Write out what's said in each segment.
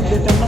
घेतले त्यांना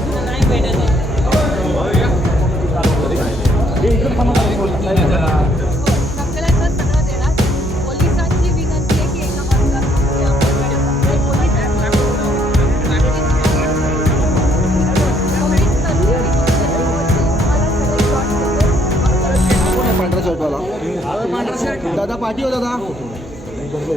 दादा पाठी हो दादा.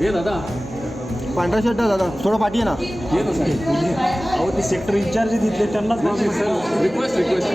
हे दादा पांढरा शर्ट दादा थोडं पाठी आहे ना ये ना. साहेब अहो ते सेक्टर इंचार्ज आहे तिथले त्यांनाच सर रिक्वेस्ट रिक्वेस्ट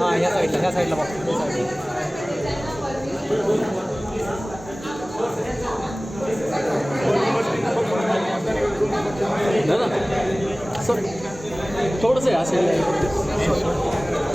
हा या साईडला या साईडला बघ दादा सर थोडंसं आहे असेल.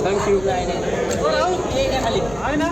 थँक्यू आहे ना?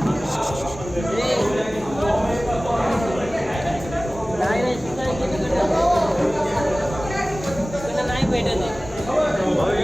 आहे.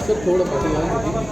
सर थोडं पाठी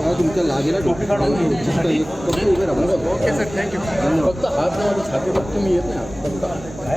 या तुमच्या लागेला टोपी काढून उभे राहा ओके सर थँक्यू फक्त हात नाही छाती फक्त येत फक्त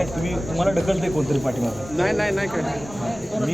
तुम्ही तुम्हाला ढकलते कोणतरी पाठीमागे नाही नाही नाही काय मी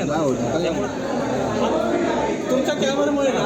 तुमच्या कॅमेरामुळे ना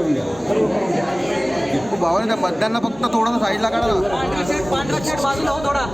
တုံးတယ် भावाने त्या मतदारांना फक्त थोडंसं साईडला काढा ना पांढरा शर्ट पांढरा शर्ट बाजूला हो थोडा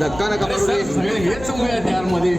धक्का नका. सगळे हेच उभे आहेत यारमध्ये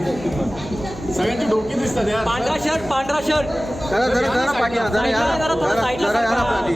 सगळ्यांची डोकी दिसतात यार पांढरा शर्ट पांढरा शर्ट जरा जरा जरा पाठी या जरा या ना. जरा थोडं या. पाठी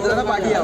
जरा पाठी या.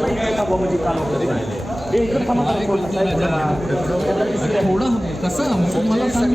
थोडं कसं मला सांग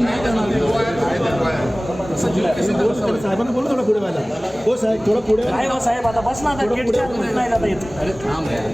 साहेबांना बोल थोडं पुढे व्हायला हो साहेब थोडं पुढे काय हो साहेब आता बस ना आता गेटच्या आतमध्ये नाही जाता येत. अरे थांब यार.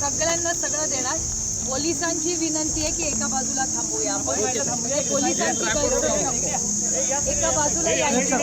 सगळ्यांना सगळं देणार. पोलिसांची विनंती आहे की एका बाजूला थांबूया. आपण पोलिसांची एका बाजूला यायचं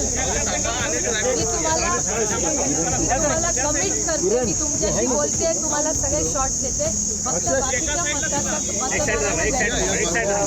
मी तुम्हाला मी तुम्हाला कमिट करते मी तुमच्याशी बोलते तुम्हाला सगळे शॉट देते फक्त बाकीच्या मतदारांना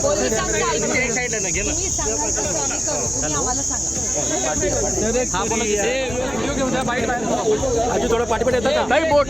पोलिसांचं ऐकून तुम्ही सांगाल तसं आम्ही करू. तुम्ही आम्हाला सांगा. थोडं पाठीपाठ येतं का? नाही बोट.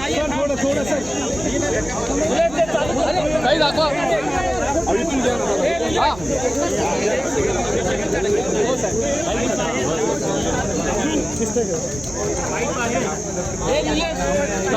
काही दाखवा. हा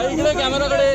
इकडे कॅमेराकडे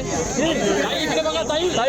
इकडे बघा ताई इकडे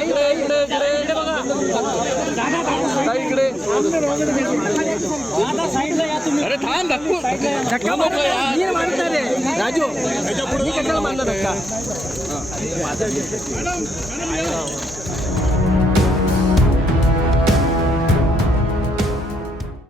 इकडे इकडे इकडे इकडे बघा ताई इकडे अरे थांब धक्कू धक्का मारता रे राजू मी कशाला मारला धक्का